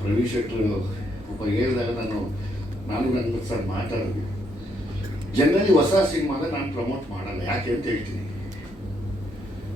ಪ್ರವೀಣ್ ಶೆಟ್ಟರು ಒಬ್ಬ ಹೇಳಿದಾಗ ನಾನು ನಾನು ನನ್ನ ಸರ್ ಮಾತಾಡೋದು. ಜನರಲಿ ಹೊಸ ಸಿನಿಮಾನ ನಾನು ಪ್ರಮೋಟ್ ಮಾಡಲ್ಲ. ಯಾಕೆ ಅಂತ ಹೇಳ್ತೀನಿ.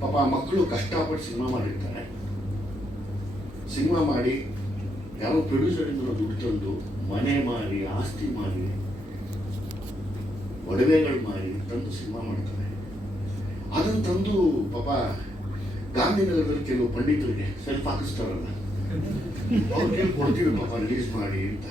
ಪಾಪ ಆ ಮಕ್ಕಳು ಕಷ್ಟಪಟ್ಟು ಸಿನಿಮಾ ಮಾಡಿರ್ತಾರೆ. ಸಿನಿಮಾ ಮಾಡಿ, ಯಾರೋ ಪ್ರೊಡ್ಯೂಸರಿಂದ ದುಡ್ಡು ತಂದು ಮನೆ ಮಾರಿ, ಆಸ್ತಿ ಮಾರಿ, ಒಡವೆಗಳು ಮಾರಿ ತಂದು ಸಿನಿಮಾ ಮಾಡ್ತಾರೆ. ಅದನ್ನು ತಂದು ಪಾಪ ಗಾಂಧಿನಗರದಲ್ಲಿ ಕೆಲವು ಪಂಡಿತರಿಗೆ ಸೆಲ್ಫ್ ಹಾಕಿಸ್ತಾರಲ್ಲ. ಅವ್ರಿಗೆ ಕೊಡ್ತೀವಿ ಪಾಪ ರಿಲೀಸ್ ಮಾಡಿ ಅಂತ.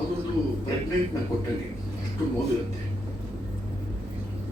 ಅದೊಂದು ಪ್ರೆಗ್ನೆಂಟ್ನ ಕೊಟ್ಟಂಗೆ ಅಷ್ಟು ಮೋದಿರುತ್ತೆ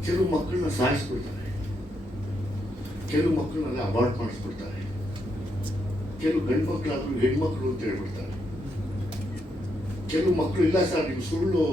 ಕೆಲವು ಮಕ್ಕಳನ್ನ ಸಾಯಿಸ್ಬಿಡ್ತಾರೆ. ಕೆಲವು ಮಕ್ಕಳನ್ನೆಲ್ಲ ಅವಾರ್ಡ್ ಮಾಡಿಸ್ಬಿಡ್ತಾರೆ. ಕೆಲವು ಗಂಡು ಮಕ್ಕಳಾದ್ರೂ ಹೆಣ್ಮಕ್ಳು ಅಂತ ಹೇಳ್ಬಿಡ್ತಾರೆ. ಕೆಲವು ಮಕ್ಕಳು ಇಲ್ಲ ಸರ್ ನೀವು ಸುಳ್ಳು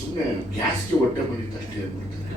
ಸುಮ್ಮನೆ ಗ್ಯಾಸ್ಗೆ ಹೊಟ್ಟೆ ಬಂದಿತ್ತು ಅಷ್ಟೇ ಹೇಳ್ಬಿಡ್ತಾರೆ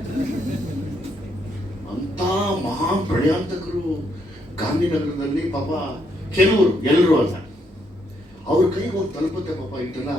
ಅಂತ ಮಹಾ ಪ್ರಯಾಂತಕರು ಗಾಂಧಿನಗರದಲ್ಲಿ ಪಾಪ ಕೆಲವರು ಎಲ್ಲರೂ ಅಲ್ಲ ಅವ್ರ ಕೈಗೆ ಒಂದು ತಲುಪುತ್ತೆ ಪಾಪ ಇಂಟೆಲ್ಲ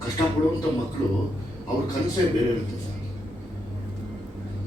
ಕಷ್ಟಪಡುವಂಥ ಮಕ್ಕಳು ಅವ್ರ ಕನಸೇ ಬೇರೆ ಇರುತ್ತೆ ಸರ್.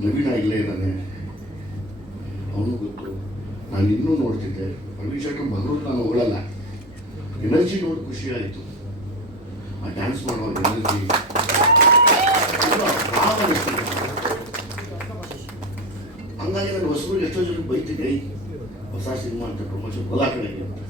ನವೀನ ಇಲ್ಲೇ ಇದ್ದಾನೆ. ಅವನು ಗೊತ್ತು. ನಾನು ಇನ್ನೂ ನೋಡ್ತಿದ್ದೆ. ರವಿ ಶೆಟ್ಟರು ಮಗಳು ನಾನು ಹೊಗಳಲ್ಲ ಎನರ್ಜಿ ನೋಡಿ ಖುಷಿ ಆಯಿತು. ಆ ಡ್ಯಾನ್ಸ್ ಮಾಡೋ ಎನರ್ಜಿ. ಹಂಗಾಗಿ ನಾನು ಹೊಸಬ್ರಿಗೆ ಎಷ್ಟೋ ಜನಕ್ಕೆ ಬೈತಿದ್ದೆ. "ಏಯ್, ಹೊಸ ಸಿನಿಮಾ ಅಂತ ಪ್ರಮೋಷನ್ ಹೊಲ ಅಂತ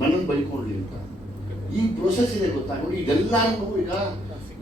ನನ್ನನ್ನು ಬೈಕೊಂಡ್ಲಿ ಅಂತ ಈ ಪ್ರೊಸೆಸ್ ಇದೆ ಗೊತ್ತಾ? ನೋಡಿ ಇದೆಲ್ಲರೂ ಈಗ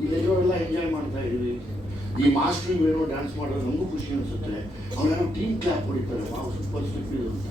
ಇಲ್ಲಿರೋರೆಲ್ಲ ಎಂಜಾಯ್ ಮಾಡ್ತಾ ಇದೀವಿ ಈ ಮಾಸ್ಟ್ರು ಏನೋ ಡ್ಯಾನ್ಸ್ ಮಾಡೋದು ನಮಗೂ ಖುಷಿ ಅನಿಸುತ್ತೆ. ಅವ್ರೇನೋ ಟೀಮ್ ಕ್ಲಾಪ್ ಹೊಡಿತಾರೆ. ನಾವು ಸೂಪರ್ ಇದು ಅಂತ.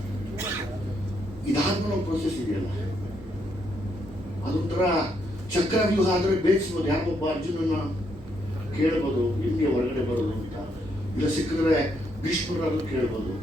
ಇದಾದ್ಮೇಲೆ ಒಂದು ಪ್ರೊಸೆಸ್ ಇದೆಯಲ್ಲ. ಅದೊಂಥರ ಚಕ್ರವ್ಯೂಹ ಆದರೆ ಬೇಯಿಸ್ಬೋದು ಯಾರೊಬ್ಬ ಅರ್ಜುನನ್ನ ಕೇಳ್ಬೋದು ಹಿಂಗೆ ಹೊರಗಡೆ ಬರೋದು ಅಂತ. ಇಲ್ಲ ಸಿಕ್ಕಿದ್ರೆ ಭೀಷ್ಮರಾದ್ರು ಕೇಳ್ಬೋದು.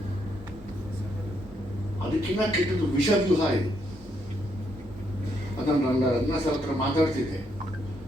ಅದಕ್ಕಿಂತ ಕೆಟ್ಟದ್ದು ವಿಷವ್ಯೂಹ ಇದು. ಅದನ್ನು ನನ್ನ ರತ್ನ ಸರ್ ಹತ್ರ ಮಾತಾಡ್ತಿದ್ದೆ.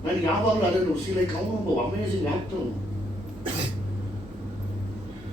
ನನಗೆ ಯಾವಾಗಲೂ ಅದನ್ನು ಲೈಕ್ ಅವನು ಒಬ್ಬ ಅಮೇಝಿಂಗ್ ಆಕ್ಟರ್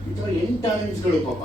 ಈ ಥರ ಎಂಟು ಟ್ಯಾಲೆಂಟ್ಸ್ಗಳು ಪಾಪ,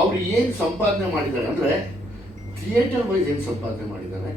ಅವ್ರು ಏನು ಸಂಪಾದನೆ ಮಾಡಿದ್ದಾರೆ ಅಂದರೆ ಥಿಯೇಟರ್ ವೈಸ್ ಏನು ಸಂಪಾದನೆ ಮಾಡಿದ್ದಾರೆ,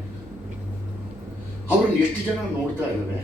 ಅವ್ರನ್ನ ಎಷ್ಟು ಜನ ನೋಡ್ತಾ ಇದ್ದಾರೆ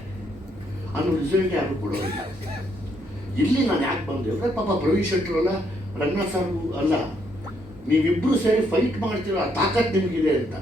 ಅನ್ನೋ ರಿಸಲ್ಟ್ ಯಾರು ಕೊಡೋದಿಲ್ಲ. ಇಲ್ಲಿ ನಾನು ಯಾಕೆ ಬಂದೆ ಅಂದರೆ ಪಾಪ ಪ್ರವೀಣ್ ಶೆಟ್ಟರು ಅಲ್ಲ, ರಂಗನಾಥ್ ಸಾರು ಅಲ್ಲ ನೀವಿಬ್ಬರು ಸೇರಿ ಫೈಟ್ ಮಾಡ್ತಿರೋ ಆ ತಾಕತ್ ನಿಮಗಿದೆ ಅಂತ.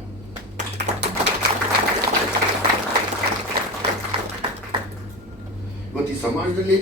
ಇವತ್ತು ಈ ಸಮಾಜದಲ್ಲಿ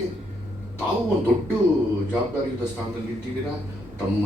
ತಾವು ಒಂದು ದೊಡ್ಡ ಜವಾಬ್ದಾರಿಯುತ ಸ್ಥಾನದಲ್ಲಿ ನಿಂತಿದ್ದೀರಾ? ತಮ್ಮ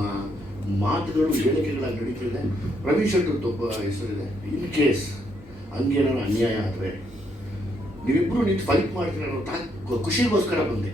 ಮಾತುಗಳು ಹೇಳಿಕೆಗಳಾಗಿ ನಡೀತಿದೆ. ರವಿ ಶೆಟ್ಟರ್ ಒಬ್ಬ ಹೆಸರಿದೆ. ಇನ್ ಕೇಸ್ ಹಂಗೇನಾದ್ರು ಅನ್ಯಾಯ ಆದರೆ ನೀವಿಬ್ಬರು ನಿಂತು ಫೈಟ್ ಮಾಡ್ತೀರ ಖುಷಿಗೋಸ್ಕರ ಬಂದೆ.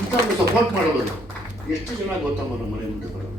ಇಂಥ ಒಂದು ಸಪೋರ್ಟ್ ಮಾಡೋದು ಎಷ್ಟು ಜನ ಗೌತಮ ನಮ್ಮ ಮನೆ ಮುಂದೆ ಬರೋದು?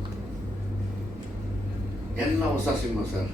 ಎಲ್ಲ ಹೊಸ ಸಿನಿಮಾ ಸರ್.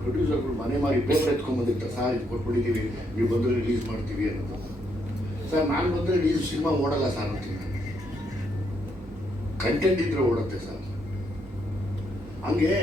ಪ್ರೊಡ್ಯೂಸರ್ಗಳು ಮನೆ ಮಾರಿ ಪೇಪರ್ ಎತ್ಕೊಂಡ್ಬಂದಿರ್ತಾರೆ. ಸರ್, ಇದು ಕೊಟ್ಬಿಟ್ಟಿದ್ದೀವಿ ನೀವು ಬಂದರೆ ರಿಲೀಸ್ ಮಾಡ್ತೀವಿ ಅನ್ನೋದು. ಸರ್, ನಾನು ಬಂದರೆ ರಿಲೀಸ್ ಸಿನಿಮಾ ಓಡಲ್ಲ ಸರ್ ಅಂತೀನಿ ಕಂಟೆಂಟ್ ಇದ್ರೆ ಓಡುತ್ತೆ ಸರ್. ಹಂಗೆ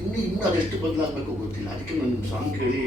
ಇನ್ನು ಇನ್ನೂ ಅದೆಷ್ಟು ಬದಲಾಗಬೇಕು ಗೊತ್ತಿಲ್ಲ. ಅದಕ್ಕೆ ನನ್ನ ಸಾಂಗ್ ಕೇಳಿ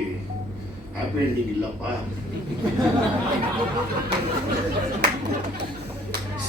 ಹ್ಯಾಪಿ ಎಂಡಿಂಗ್ ಇಲ್ಲಪ್ಪ.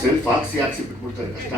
ಸೆಲ್ಫ್ ಹಾಕ್ಸಿ ಹಾಕ್ಸಿ ಬಿಟ್ಬಿಡ್ತಾರೆ ಕಷ್ಟ